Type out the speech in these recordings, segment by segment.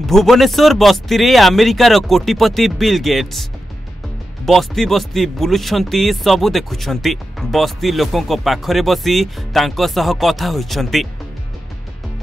ଭୁବନେଶ୍ୱର ବସ୍ତିରେ ଆମେରିକାର କୋଟିପତି ବିଲ୍ ଗେଟ୍ସ ବସ୍ତି ବସ୍ତି ବୁଲୁଛନ୍ତି ସବୁ ଦେଖୁଛନ୍ତି ବସ୍ତି ଲୋକଙ୍କ ପାଖରେ ବସି ତାଙ୍କ ସହ କଥା ହୋଇଛନ୍ତି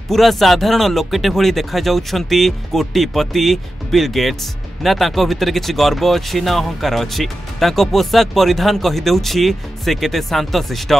ପୁରା ସାଧାରଣ ଲୋକଟେ ଭଳି ଦେଖାଯାଉଛନ୍ତି କୋଟିପତି ବିଲ୍ ଗେଟ୍ସ ନା ତାଙ୍କ ଭିତରେ କିଛି ଗର୍ବ ଅଛି ନା ଅହଙ୍କାର ଅଛି ତାଙ୍କ ପୋଷାକ ପରିଧାନ କହିଦେଉଛି ସେ କେତେ ଶାନ୍ତଶିଷ୍ଟ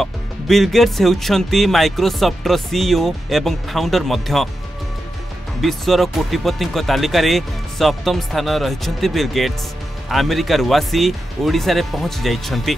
ବିଲ୍ ଗେଟ୍ସ ହେଉଛନ୍ତି ମାଇକ୍ରୋସଫ୍ଟର ସିଇଓ ଏବଂ ଫାଉଣ୍ଡର ମଧ୍ୟ ବିଶ୍ୱର କୋଟିପତିଙ୍କ ତାଲିକାରେ ସପ୍ତମ ସ୍ଥାନ ରହିଛନ୍ତି ବିଲ୍ ଗେଟ୍ସ। ଆମେରିକାରୁ ଆସି ଓଡ଼ିଶାରେ ପହଞ୍ଚି ଯାଇଛନ୍ତି।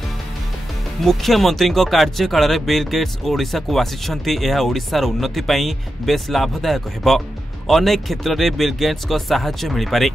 ମୁଖ୍ୟମନ୍ତ୍ରୀଙ୍କ କାର୍ଯ୍ୟକାଳରେ ବିଲ୍ ଗେଟ୍ସ ଓଡ଼ିଶାକୁ ଆସିଛନ୍ତି ଏହା ଓଡ଼ିଶାର ଉନ୍ନତି ପାଇଁ ବେଶ୍ ଲାଭଦାୟକ ହେବ। ଅନେକ କ୍ଷେତ୍ରରେ ବିଲ୍ ଗେଟ୍ସଙ୍କ ସାହାଯ୍ୟ ମିଳିପାରେ।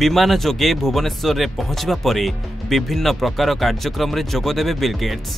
ବିମାନ ଯୋଗେ ଭୁବନେଶ୍ୱରରେ ପହଞ୍ଚିବା ପରେ ବିଭିନ୍ନ ପ୍ରକାର କାର୍ଯ୍ୟକ୍ରମରେ ଯୋଗଦେବେ ବିଲ୍ ଗେଟ୍ସ।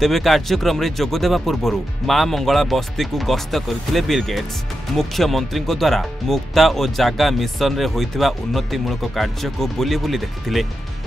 ତେବେ କାର୍ଯ୍ୟକ୍ରମରେ ଯୋଗଦେବା ପୂର୍ବରୁ ମା ମଙ୍ଗଳା ବସ୍ତିକୁ ଗସ୍ତ କରିଥିଲେ ବିଲ୍ ଗେଟ୍ସ। ମୁଖ୍ୟମନ୍ତ୍ରୀଙ୍କ ଦ୍ୱାରା ମୁକ୍ତା ଓ ଜାଗା ମିଶନରେ ହୋଇଥିବା ଉନ୍ନତିମୂଳକ କାର୍ଯ୍ୟକୁ ବୁଲି ବୁଲି ଦେଖିଥିଲେ।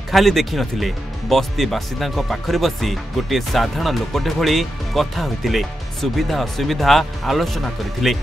ଖାଲି ଦେଖିନଥିଲେ ବସ୍ତି ବାସିନ୍ଦାଙ୍କ ପାଖରେ ବସି ଗୋଟିଏ ସାଧାରଣ ଲୋକଟେ ଭଳି କଥା ହୋଇଥିଲେ। ସୁବିଧା ଅସୁବିଧା ଆଲୋଚନା କରିଥିଲେ।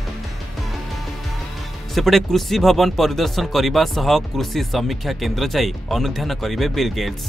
ସେପଟେ କୃଷି ଭବନ ପରିଦର୍ଶନ କରିବା ସହ କୃଷି ସମୀକ୍ଷା କେନ୍ଦ୍ର ଯାଇ ଅନୁଧ୍ୟାନ କରିବେ ବିଲ୍ ଗେଟ୍ସ।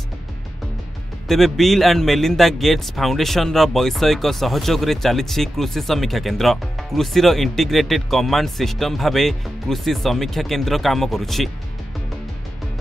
ତେବେ ବିଲ୍ ଆଣ୍ଡ ମେଲିନ୍ଦା ଗେଟ୍ସ ଫାଉଣ୍ଡେସନର ବୈଷୟିକ ସହଯୋଗରେ ଚାଲିଛି କୃଷି ସମୀକ୍ଷା କେନ୍ଦ୍ର। କୃଷିର ଇଣ୍ଟିଗ୍ରେଟେଡ୍ କମାଣ୍ଡ ସିଷ୍ଟମ ଭାବେ କୃଷି ସମୀକ୍ଷା କେନ୍ଦ୍ର କାମ କରୁଛି।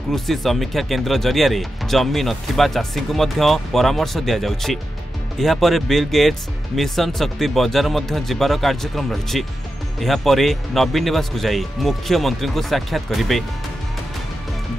କୃଷି ସମୀକ୍ଷା କେନ୍ଦ୍ର ଜରିଆରେ ଜମି ନଥିବା ଚାଷୀଙ୍କୁ ମଧ୍ୟ ପରାମର୍ଶ ଦିଆଯାଉଛି। ଏହାପରେ ବିଲ୍ ଗେଟ୍ସ ମିଶନ ଶକ୍ତି ବଜାର ମଧ୍ୟ ଯିବାର କାର୍ଯ୍ୟକ୍ରମ ରହିଛି। ଏହାପରେ ନବୀନ ନିବାସକୁ ଯାଇ ମୁଖ୍ୟମନ୍ତ୍ରୀଙ୍କୁ ସାକ୍ଷାତ କରିବେ।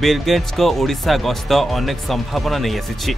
ବିଲ୍ ଗେଟ୍ସଙ୍କ ଓଡ଼ିଶା ଗସ୍ତ ଅନେକ ସମ୍ଭାବନା ନେଇ ଆସିଛି।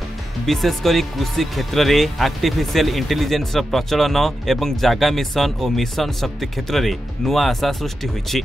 ବିଶେଷ କରି କୃଷି କ୍ଷେତ୍ରରେ ଆର୍ଟିଫିସିଆଲ ଇଣ୍ଟେଲିଜେନ୍ସର ପ୍ରଚଳନ ଏବଂ ଜାଗା ମିଶନ ଓ ମିଶନ ଶକ୍ତି କ୍ଷେତ୍ରରେ ନୂଆ ଆଶା ସୃଷ୍ଟି ହୋଇଛି।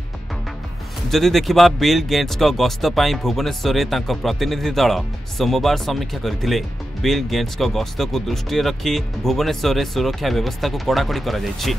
ଯଦି ଦେଖିବା ବିଲ୍ ଗେଟ୍ସଙ୍କ ଗସ୍ତ ପାଇଁ ଭୁବନେଶ୍ୱରରେ ତାଙ୍କ ପ୍ରତିନିଧି ଦଳ ସୋମବାର ସମୀକ୍ଷା କରିଥିଲେ। ବିଲ୍ ଗେଟ୍ସଙ୍କ ଗସ୍ତକୁ ଦୃଷ୍ଟିରେ ରଖି ଭୁବନେଶ୍ୱରରେ ସୁରକ୍ଷା ବ୍ୟବସ୍ଥାକୁ କଡ଼ାକଡ଼ି କରାଯାଇଛି।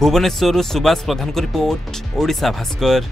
ଭୁବନେଶ୍ୱରରୁ ସୁବାସ ପ୍ରଧାନଙ୍କ ରିପୋର୍ଟ ଓଡ଼ିଶା ଭାସ୍କର।